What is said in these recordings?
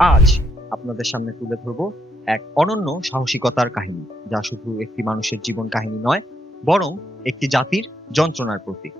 আজ আপনাদের সামনে তুলে ধরব এক অনন্য সাহসিকতার কাহিনী, যা শুধু একটি মানুষের জীবন কাহিনী নয়, বরং একটি জাতির যন্ত্রণার প্রতীক।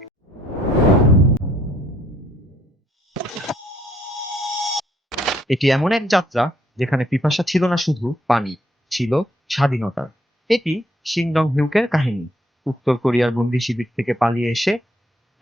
এটি এমন এক যাত্রা যেখানে পিপাসা ছিল না শুধু, পানি ছিল স্বাধীনতার এটি সিংডং হিউকের কাহিনী। উত্তর কোরিয়ার বন্দি শিবির থেকে পালিয়ে এসে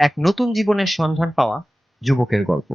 এক নতুন জীবনের সন্ধান পাওয়া যুবকের গল্প।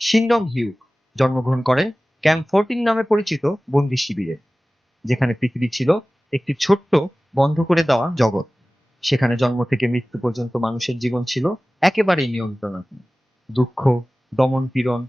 সিংডং হিউক জন্মগ্রহণ করেন ক্যাম্প ফোরটিন নামে পরিচিত বন্দি শিবিরে, যেখানে পৃথিবী ছিল একটি ছোট্ট, বন্ধ করে দেওয়া জগৎ। সেখানে জন্ম থেকে মৃত্যু পর্যন্ত মানুষের জীবন ছিল একেবারেই নিয়ন্ত্রণাধীন। দুঃখ, দমন পীড়ন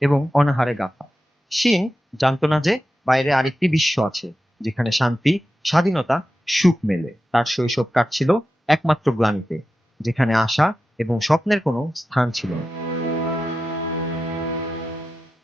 এবং অনাহারে গাথা সিং জানতো না যে বাইরে আরেকটি বিশ্ব আছে, যেখানে শান্তি, স্বাধীনতা, সুখ মেলে। তার শৈশব কাটছিল একমাত্র গ্লানিতে, যেখানে আশা এবং স্বপ্নের কোনো স্থান ছিল না।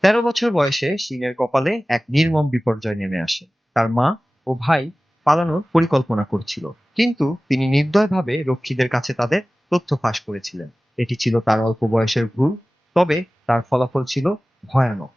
তেরো বছর বয়সে সিংয়ের কপালে এক নির্মম বিপর্যয় নেমে আসে। তার মা ও ভাই পালানোর পরিকল্পনা করছিল, কিন্তু তিনি নির্দয়ভাবে রক্ষীদের কাছে তাদের তথ্য ফাঁস করেছিলেন। এটি ছিল তার অল্প বয়সের ভুল, তবে তার ফলাফল ছিল ভয়ানক।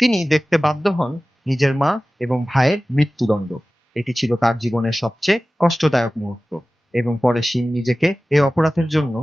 তিনি দেখতে বাধ্য হন নিজের মা এবং ভাইয়ের মৃত্যুদণ্ড। এটি ছিল তার জীবনের সবচেয়ে কষ্টদায়ক মুহূর্ত, এবং পরে সিং নিজেকে এ অপরাধের জন্য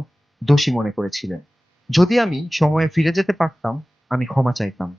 দোষী মনে করেছিলেন। যদি আমি সময়ে ফিরে যেতে পারতাম, আমি ক্ষমা চাইতাম।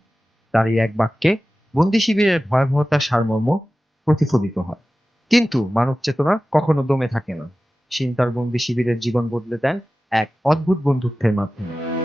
তার এক বাক্যে, বন্দি শিবিরের ভয়াবহতার সারমর্ম প্রতিফলিত হয়। কিন্তু মানব চেতনা কখনো দমে থাকে না। সিং তার বন্দি শিবিরের জীবন বদলে দেন এক অদ্ভুত বন্ধুত্বের মাধ্যমে।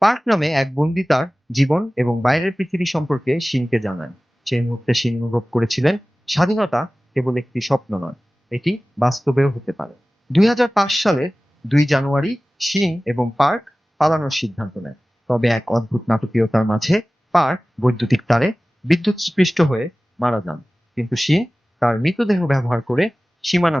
পার্ক নামে এক বন্দি তার জীবন এবং বাইরের পৃথিবী সম্পর্কে সিংকে জানান সেই মুহূর্তে সিং অনুভব করেছিলেন, স্বাধীনতা কেবল একটি স্বপ্ন নয়, এটি বাস্তবেও হতে পারে। দুই সালের দুই জানুয়ারি সিং এবং পার্ক পালানোর সিদ্ধান্ত নেয়। তবে এক অদ্ভুত নাটকীয়তার মাঝে পার্ক বৈদ্যুতিক তারে বিদ্যুৎ স্পৃষ্ট হয়ে মারা যান। কিন্তু সিং তার মৃতদেহ ব্যবহার করে সীমানা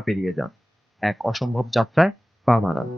পেরিয়ে যান। এক অসম্ভব যাত্রায় পা মারান।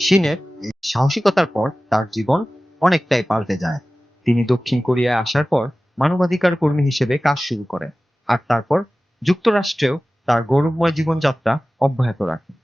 সিনের সাহসিকতার পর তার জীবন অনেকটাই পাল্টে যায়। তিনি দক্ষিণ কোরিয়ায় আসার পর মানবাধিকার কর্মী হিসেবে কাজ শুরু করেন আর তারপর যুক্তরাষ্ট্রেও তার গৌরবময় জীবনযাত্রা অব্যাহত রাখেন।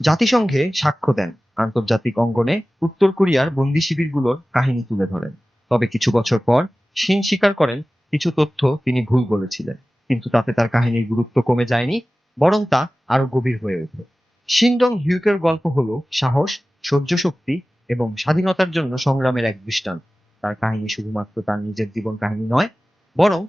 জাতিসংঘে সাক্ষ্য দেন আন্তর্জাতিক অঙ্গনে উত্তর কোরিয়ার বন্দি শিবিরগুলোর কাহিনী তুলে ধরেন। তবে কিছু বছর পর সিন স্বীকার করেন, কিছু তথ্য তিনি ভুল বলেছিলেন। কিন্তু তাতে তার কাহিনীর গুরুত্ব কমে যায়নি, বরং তা আরও গভীর হয়ে ওঠে। সিংডং হিউকের গল্প হলো সাহস, সহ্য শক্তি এবং স্বাধীনতার জন্য সংগ্রামের এক দৃষ্টান্ত। তার কাহিনী শুধুমাত্র তার নিজের জীবন কাহিনী নয়, বরং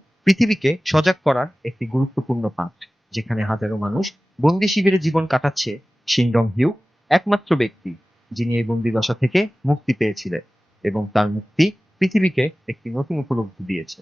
পৃথিবীকে সজাগ করার একটি গুরুত্বপূর্ণ পাঠ, যেখানে হাজারো মানুষ বন্দি শিবিরে জীবন কাটাচ্ছে সিংডং হিউ একমাত্র ব্যক্তি যিনি এই বন্দিদশা থেকে মুক্তি পেয়েছিলেন এবং তার মুক্তি পৃথিবীকে একটি নতুন উপলব্ধি দিয়েছে।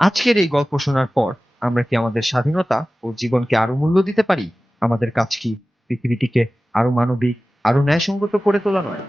আজকের এই গল্প শোনার পর আমরা কি আমাদের স্বাধীনতা ও জীবনকে আরও মূল্য দিতে পারি? আমাদের কাজ কি পৃথিবীটিকে আরও মানবিক আরও ন্যায়সঙ্গত করে তোলা নয়?